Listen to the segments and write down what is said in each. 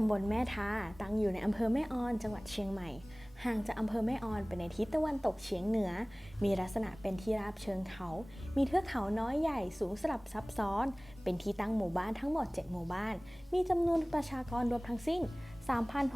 ตำบลแม่ทาตั้งอยู่ในอำเภอแม่ออน จังหวัดเชียงใหม่ ห่างจากอำเภอแม่ออนไปในทิศตะวันตกเฉียงเหนือ มีลักษณะเป็นที่ราบเชิงเขา มีเทือกเขาน้อยใหญ่สูงสลับซับซ้อน เป็นที่ตั้งหมู่บ้านทั้งหมด 7 หมู่บ้าน มีจำนวนประชากรรวมทั้งสิ้น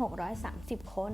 3,630 คน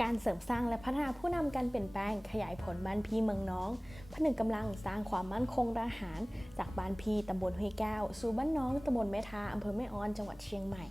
การเสริมสร้างและพัฒนาผู้นำการเปลี่ยนแปลงขยายผลบ้านพี่เมืองน้องผนึกกำลังสร้างความมั่นคงทหาร จากบ้านพี่ตำบลห้วยแก้วสู่บ้านน้องตำบลแม่ทาอำเภอแม่ออนจังหวัดเชียงใหม่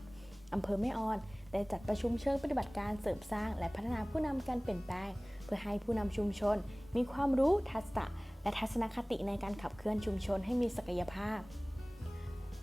อำเภอแม่ออน ได้จัดประชุมเชิงปฏิบัติการเสริมสร้าง และพัฒนาผู้นำการเปลี่ยนแปลง เพื่อให้ผู้นำชุมชน มีความรู้ทักษะ และทัศนคติในการขับเคลื่อนชุมชนให้มีศักยภาพ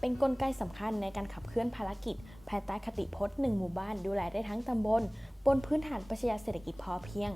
เป็นกลไกสำคัญในการขับเคลื่อนภารกิจ ภายใต้คติพจน์หนึ่งหมู่บ้านดูแลได้ทั้งตำบล บนพื้นฐานปรัชญาเศรษฐกิจพอเพียง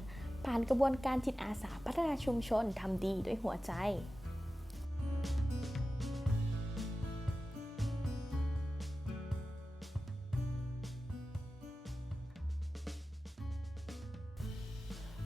ผ่านกระบวนการจิตอาสาพัฒนาชุมชนทำดีด้วยหัวใจ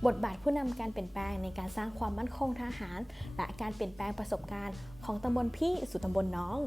บทบาทผู้นำการเปลี่ยนแปลงในการสร้างความมั่นคงทางทหาร และการเปลี่ยนแปลงประสบการณ์ของตำบลพี่สู่ตำบลน้อง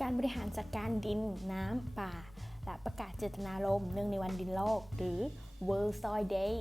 การบริหารจัดการดิน น้ำ ป่า และประกาศเจตนารมณ์เนื่องในวันดินโลก หรือ World Soil Day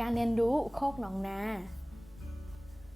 การเรียนรู้โคกหนองนา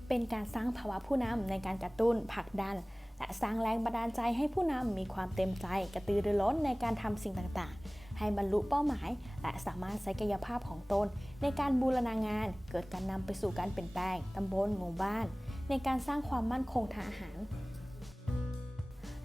เป็นการสร้างภาวะผู้นำในการกระตุ้นผลักดัน และสร้างแรงบันดาลใจให้ผู้นำมีความเต็มใจกระตือรือร้นในการทำสิ่งต่างๆ ให้บรรลุเป้าหมาย และสามารถใช้กายภาพของตน ในการบูรณางานเกิดการนำไปสู่การเปลี่ยนแปลงตำบลหมู่บ้าน ในการสร้างความมั่นคงทางอาหาร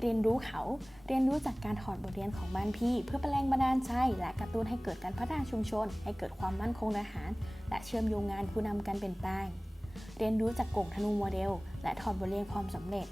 เรียนรู้เขาเรียนรู้จากการถอดบทเรียนของบ้านพี่ เพื่อเป็นแรงบันดาลใจ และกระตุ้นให้เกิดการพัฒนาชุมชน ให้เกิดความมั่นคงทางอาหาร และเชื่อมโยงงานผู้นำการเปลี่ยนแปลงเรียนรู้จากกลุ่มธนูโมเดล และถอดบทเรียนความสำเร็จ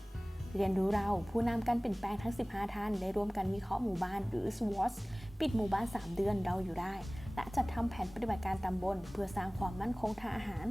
เรียนรู้เราผู้นำการเปลี่ยนแปลงทั้ง 15 ท่าน ได้ร่วมกันวิเคราะห์หมู่บ้านหรือ SWOT ปิดหมู่บ้าน 3 เดือนเราอยู่ได้ และจัดทำแผนปฏิบัติการตำบล เพื่อสร้างความมั่นคงทางอาหาร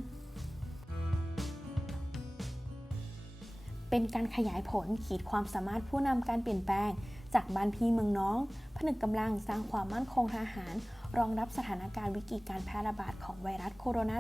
เป็นการขยายผลขีดความสามารถผู้นำการเปลี่ยนแปลง จากบ้านพี่เมืองน้อง ผนึกกำลังสร้างความมั่นคงทางอาหาร รองรับสถานการณ์วิกฤตการแพร่ระบาดของไวรัสโคโรน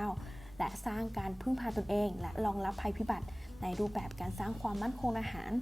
า 2019 และสร้างการพึ่งพาตนเอง และรองรับภัยพิบัติ ในรูปแบบการสร้างความมั่นคงทางอาหาร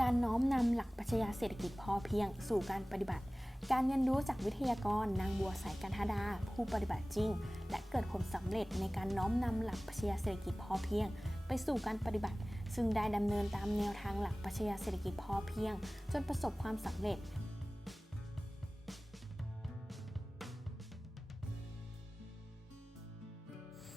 การน้อมนำหลักปรัชญาเศรษฐกิจพอเพียง สู่การปฏิบัติ การเรียนรู้จากวิทยากร นางบัวสายกันธดา ผู้ปฏิบัติจริง และเกิดผลสำเร็จในการน้อมนำหลักปรัชญาเศรษฐกิจพอเพียง ไปสู่การปฏิบัติ ซึ่งได้ดำเนินตามแนวทางหลักปรัชญาเศรษฐกิจพอเพียง จนประสบความสำเร็จ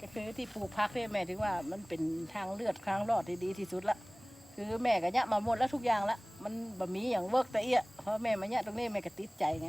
ก็คือที่ปลูกพักเนี่ยแม่ถึงว่ามันเป็นทางเลือดทางรอดที่ดีที่สุดละคือแม่ก็ยะมาหมดแล้วทุกอย่างละมันบะมีอย่างเวิร์กแต่เอียเพราะแม่มาเนี่ยตรงนี้แม่ก็ติดใจไง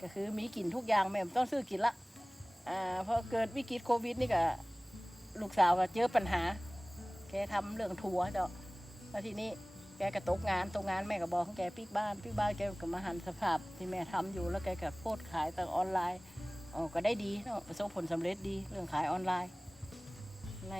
ก็คือมีกินทุกอย่างแม่บ่ต้องซื้อกินละอ่าพอเกิดวิกฤตโควิดนี่ก็ลูกสาวก็เจอปัญหา แกทำเรื่องทัวเจ้าแล้วทีนี้แกก็ตกงานตกงานแม่ก็บอกของแกปิกบ้านปิกบ้านแกก็มาหันสภาพที่แม่ทำอยู่แล้วแกก็โพสขายทางออนไลน์อ๋อก็ได้ดีเนาะประสบผลสำเร็จดีเรื่องขายออนไลน์ ใน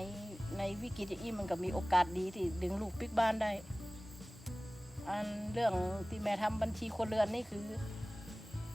ในวิกฤตอย่างนี้มันก็มีโอกาสดีที่ดึงลูกปิกบ้านได้ อันเรื่องที่แม่ทำบัญชีคนเรือนนี่คือ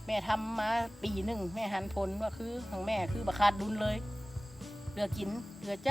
แม่ทำมาปีหนึ่งแม่หันผลว่าคือของแม่คือบัขาดดุลเลยเหลือกินเหลือใจ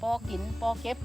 พอกินพอเก็บ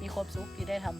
มีความสุขที่ได้ทำ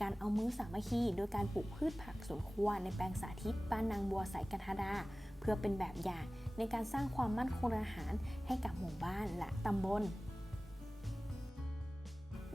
การเอามือสามัคคีโดยการปลูกพืชผักสวนครัวในแปลงสาธิตบ้านนางบัวสายกันธดา เพื่อเป็นแบบอย่างในการสร้างความมั่นคงอาหารให้กับหมู่บ้านและตำบล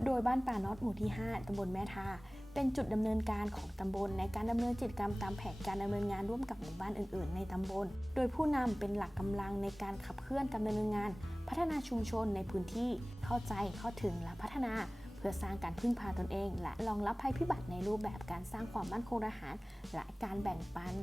โดยบ้านป่าน็อตหมู่ที่ 5 ตำบลแม่ทา เป็นจุดดำเนินการของตำบลในการดำเนินกิจกรรมตามแผนการดำเนินงานร่วมกับหมู่บ้านอื่น ๆ ในตำบล โดยผู้นำเป็นหลักกำลังในการขับเคลื่อนการดำเนินงาน พัฒนาชุมชนในพื้นที่เข้าใจเข้าถึงและพัฒนาเพื่อสร้างการพึ่งพาตนเอง และรองรับภัยพิบัติในรูปแบบการสร้างความมั่นคงทางอาหาร และการแบ่งปัน